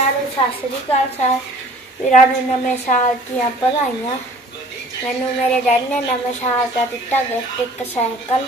ਵੀਰਾਂ ਨੂੰ ਸਤਿ ਸ੍ਰੀ ਅਕਾਲ ਸਰ। ਵੀਰਾਂ ਨੂੰ ਨਵੇਂ ਸਾਲ ਦੀਆਂ ਵਧਾਈਆਂ। ਮੈਨੂੰ ਮੇਰੇ ਡੈਡੀ ਨੇ ਨਵੇਂ ਸਾਲ ਦਾ ਦਿੱਤਾ ਗਿਫਟ ਇੱਕ ਸਾਈਕਲ।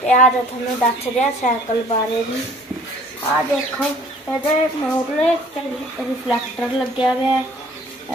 ਤੇ ਆਹ ਤਾਂ ਤੁਹਾਨੂੰ ਦੱਸ ਰਿਹਾ ਸਾਈਕਲ ਬਾਰੇ ਵੀ। ਆਹ ਦੇਖੋ, ਇਹਦੇ ਮੋੜਲੇ ਰਿਫਲੈਕਟਰ ਲੱਗਿਆ ਹੋਇਆ ਹੈ।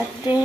ਅਤੇ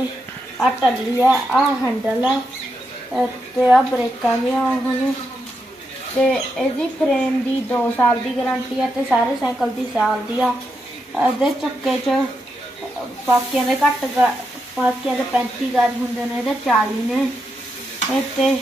ਆ ਟੱਲੀ ਹੈ ਆ ਹੈਂਡਲ ਆ ਤੇ ਆ ਬ੍ਰੇਕਾਂ ਵੀ ਆ ਹੁਣ। ਤੇ ਇਹਦੀ ਫਰੇਮ ਦੀ 2 ਸਾਲ ਦੀ ਗਾਰੰਟੀ ਆ ਤੇ ਸਾਰੇ ਸਾਈਕਲ ਦੀ ਸਾਲ ਦੀ ਆ। ਇਹਦੇ ਚੱਕੇ 'ਚ ਪਾਕਿਆਂ ਦੇ ਘੱਟ ਗਾ- ਬਾਕੀਆਂ ਦੇ 35 ਗਾਜ ਹੁੰਦੇ ਨੇ, ਇਹਦੇ 40 ਨੇ। ਇਹ ਤੇ,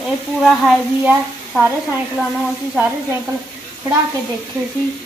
ਇਹ ਪੂਰਾ ਹੈਵੀ ਹੈ ਸਾਰੇ ਸਾਈਕਲਾਂ ਨੂੰ ਅਸੀਂ ਸਾਰੇ ਸਾਈਕਲ ਖੜਾ ਕੇ ਦੇਖੇ ਸੀ।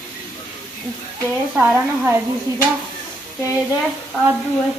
ਤੇ ਸਾਰਿਆਂ ਨੂੰ ਹੈਵੀ ਸੀਗਾ। ਤੇ ਇਹਦੇ ਆ ਦੂਏ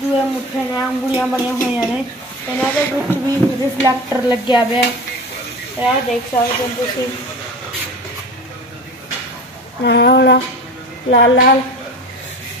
ਦੂਏ ਮੁੱਠੇ ਨੇ, ਉਂਗਲੀਆਂ ਬਣੀਆਂ ਹੋਈਆਂ ਨੇ। ਇਹਨਾਂ ਦੇ ਵਿੱਚ ਵੀ ਰਿਫਲੈਕਟਰ ਲੱਗਿਆ ਹੋਇਆ ਇਹ ਦੇਖ ਸਕਦੇ ਹੋ ਤੁਸੀਂ। ਆਹ ਵਾਲਾ ਲਾਲ ਲਾਲ।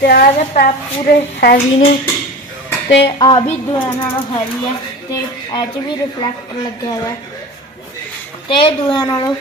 ਤੇ ਆ ਦੇ ਪੈਪ ਪੂਰੇ ਹੈਵੀ ਨੇ। ਤੇ ਆ ਵੀ ਦੂਆਂ ਨਾਲੋਂ ਹੈਵੀ ਹੈ ਤੇ ਇਹ 'ਚ ਵੀ ਰਿਫਲੈਕਟਰ ਲੱਗਿਆ ਹੋਇਆ। ਹੈ ਤੇ ਦੂਆਂ ਨਾਲੋਂ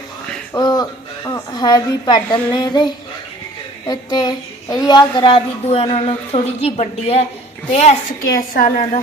ਹੈਵੀ ਪੈਡਲ ਨੇ ਇਹਦੇ। ਤੇ ਇਹ ਆ ਗਰਾਰੀ ਦੂਆਂ ਨਾਲੋਂ ਥੋੜੀ ਜੀ ਵੱਡੀ ਹੈ ਤੇ ਐਸਕੇਐਸ ਵਾਲਿਆਂ ਦਾ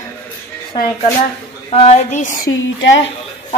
ਸਾਈਕਲ ਹੈ ਆ ਇਹਦੀ ਸੀਟ ਹੈ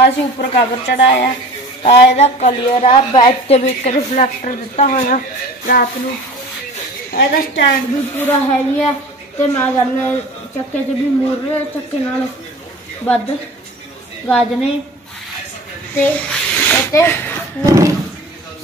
ਅਸੀਂ ਉੱਪਰ ਕਵਰ ਚੜਾਇਆ ਆ ਇਹਦਾ ਕਲੀਅਰ ਆ ਬੈਕ ਤੇ ਵੀ ਇੱਕ ਰਿਫਲੈਕਟਰ ਦਿੱਤਾ ਹੋਇਆ ਰਾਤ ਨੂੰ। ਇਹਦਾ ਸਟੈਂਡ ਵੀ ਪੂਰਾ ਹੈਵੀ ਹੈ ਤੇ ਮੈਂ ਨੇ ਚੱਕੇ 'ਚ ਵੀ ਮੋਰੇ ਚੱਕੇ ਨਾਲ ਵੱਧ ਗਾਜ ਨੇ। ਤੇ ਅਤੇ ਨਵੀਂ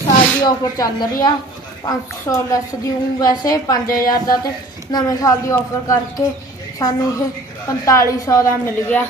ਸਾਲ ਦੀ ਆਫਰ ਚੱਲ ਰਹੀ ਆ। 500 ਲੈਸ ਦੀ ਉਹ ਵੈਸੇ 5000 ਦਾ ਤੇ ਨਵੇਂ ਸਾਲ ਦੀ ਆਫਰ ਕਰਕੇ ਸਾਨੂੰ ਇਹ 4500 ਦਾ ਮਿਲ ਗਿਆ।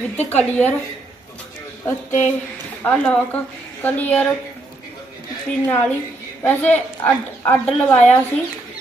ਵਿਦ ਕਲੀਅਰ ਅਤੇ ਆ ਲੋਕ ਕਲੀਅਰ ਵੀ ਨਾਲ ਹੀ ਵੈਸੇ ਅੱਡ ਅੱਡ ਲਵਾਇਆ ਸੀ।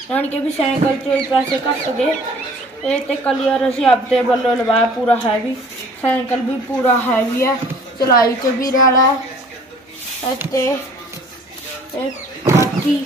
ਜਾਣ ਕੇ ਵੀ ਸਾਈਕਲ 'ਚ ਪੈਸੇ ਘੱਟ ਗਏ। ਇਹ ਤੇ ਕਲੀਅਰ ਅਸੀਂ ਆਪਦੇ ਵੱਲੋਂ ਲਵਾਇਆ, ਪੂਰਾ ਹੈਵੀ ਸਾਈਕਲ ਵੀ ਪੂਰਾ ਹੈਵੀ ਹੈ ਚਲਾਈ 'ਚ ਵੀ ਰਲਾ ਹੈ। ਅਤੇ ਇਹ ਬਾਕੀ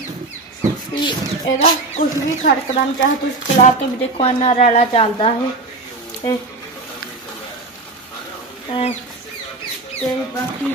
ਵੀ ਇਹਦਾ ਕੁਝ ਵੀ ਖੜਕਦਾ ਨਹੀਂ ਚਾਹੇ ਤੁਸੀਂ ਚਲਾ ਕੇ ਵੀ ਦੇਖੋ, ਇੰਨਾ ਰੈਲਾ ਚੱਲਦਾ ਹੈ ਇਹ। ਇਹ ਤੇ ਬਾਕੀ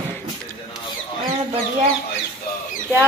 ਇਹ ਵਧੀਆ ਹੈ।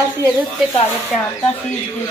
ਸੀ ਇਹਦੇ ਉੱਤੇ ਕਾਗਜ਼ ਚਾੜਤਾ ਸੀ ਇਸ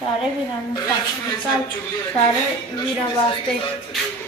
ਸਾਰੇ ਵੀਰਾਂ ਨੂੰ ਸਾਰੇ ਵੀਰਾਂ ਵਾਸਤੇ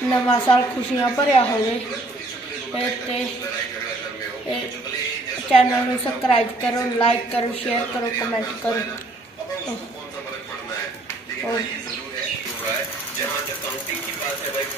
ਨਵਾਂ ਸਾਲ ਖੁਸ਼ੀਆਂ ਭਰਿਆ ਹੋਵੇ। ਤੇ ਚੈਨਲ ਨੂੰ ਸਬਸਕ੍ਰਾਈਬ ਕਰੋ ਲਾਈਕ ਕਰੋ ਸ਼ੇਅਰ ਕਰੋ ਕਮੈਂਟ ਕਰੋ। ਹੋਰ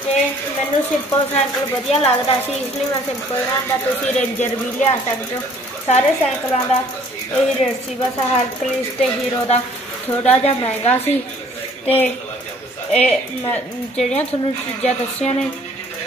ਤੇ ਮੈਨੂੰ ਸਿੰਪਲ ਸਾਈਕਲ ਵਧੀਆ ਲੱਗਦਾ ਸੀ, ਇਸ ਲਈ ਮੈਂ ਸਿੰਪਲ ਲਿਆਂਦਾ ਤੁਸੀਂ ਰੇਂਜਰ ਵੀ ਲਿਆ ਸਕਦੇ ਹੋ। ਸਾਰੇ ਸਾਈਕਲਾਂ ਦਾ, ਇਹ ਰੇਟ ਸੀ ਬਸ ਹਰਕਲਿਸ ਤੇ ਹੀਰੋ ਦਾ ਥੋੜਾ ਜਿਹਾ ਮਹਿੰਗਾ ਸੀ। ਤੇ ਇਹ ਮੈਂ, ਜਿਹੜੀਆਂ ਤੁਹਾਨੂੰ ਚੀਜ਼ਾਂ ਦੱਸੀਆਂ ਨੇ,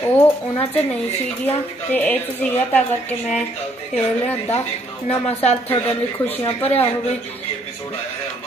ਉਹ ਉਹਨਾਂ 'ਚ ਨਹੀਂ ਸੀਗੀਆਂ, ਤੇ ਇਹ 'ਚ ਸੀਗਾ ਤਾਂ ਕਰਕੇ ਮੈਂ ਫੇਰ ਲਿਆਂਦਾ। ਨਵਾਂ ਸਾਲ ਤੁਹਾਡੇ ਲਈ ਖੁਸ਼ੀਆਂ ਭਰਿਆ ਹੋਵੇ।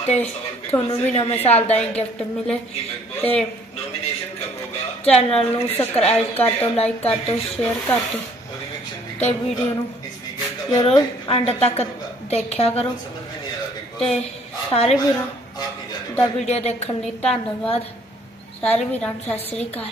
ਤੇ ਤੁਹਾਨੂੰ ਵੀ ਨਵੇਂ ਸਾਲ ਦਾ ਹੀ ਗਿਫਟ ਮਿਲੇ ਤੇ ਚੈਨਲ ਨੂੰ ਸਬਸਕ੍ਰਾਈਬ ਕਰ ਦਿਓ ਲਾਈਕ ਕਰ ਦਿਓ ਸ਼ੇਅਰ ਕਰ ਦਿਓ ਤੇ ਵੀਡੀਓ ਨੂੰ ਜ਼ਰੂਰ ਅੰਤ ਤੱਕ ਦੇਖਿਆ ਕਰੋ ਤੇ ਸਾਰੇ ਵੀਰਾਂ ਦਾ ਵੀਡੀਓ ਦੇਖਣ ਲਈ ਧੰਨਵਾਦ। ਸਾਰੇ ਵੀਰਾਂ ਨੂੰ ਸਤਿ ਸ੍ਰੀ ਅਕਾਲ।